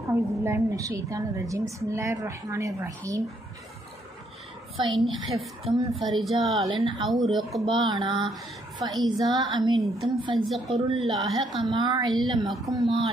أعوذ بالله من الشيطان الرجيم. بسم الله الرحمن الرحيم. فإن خفتم فرجالا أو ركبانا فإذا أمنتم فاذكروا الله كما علمكم ما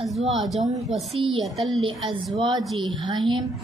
أزواجا وصية لأزواجهم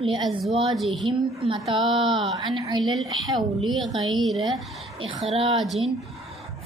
لأزواجهم متاعا إلى الحول غير إخراج.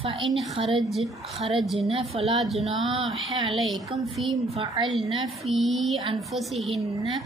فإن خرج خرجن فلا جناح عليكم في فعلن في أنفسهن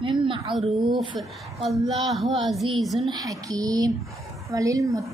من معروف. والله عزيز حكيم. وللمت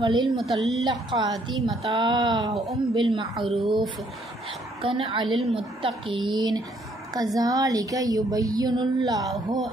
وللمطلقات متاع بالمعروف حقا على المتقين كذلك يبين الله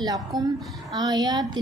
لكم آيات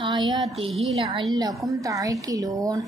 آياته لعلكم تعقلون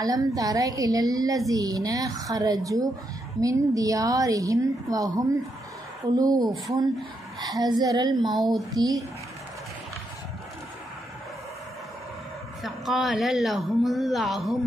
ألم تر إلى الذين خرجوا من ديارهم وهم ألوف حذر الموت فقال لهم الله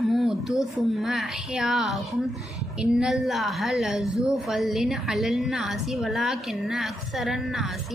موتوا ثم أحياهم. إن الله لذو فضل على الناس ولكن أكثر الناس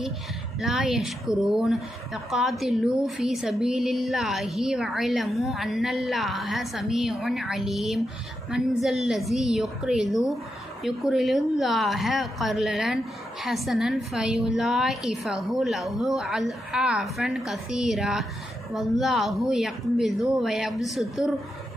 لا يشكرون. فقاتلوا في سبيل الله واعلموا أن الله سميع عليم. من ذا الذي يقرض يقرض الله قرضا حسنا فيضاعفه له أضعافا كثيرة. والله يقبض ويبسط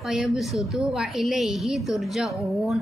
ويبسط وإليه ترجعون.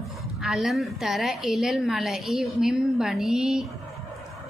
ألم تر إلى الملأ من بني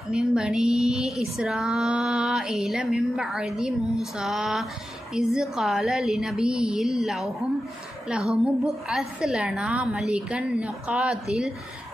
من بني إسرائيل من بعد موسى إذ قال لنبي لهم لهم ابعث لنا ملكا نقاتل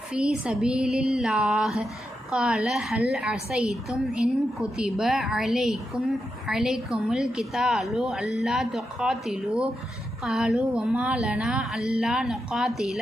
في سبيل الله. قال هل عسيتم إن كتب عليكم عليكم القتال ألا تقاتلوا؟ قالوا وما لنا ألا نقاتل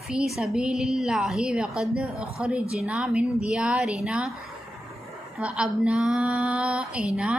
في سبيل الله. وقد أخرجنا من ديارنا وأبنائنا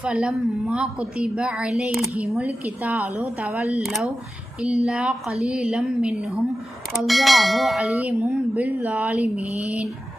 فلما كتب عليهم القتال تولوا إلا قليلا منهم والله عليم بالظالمين.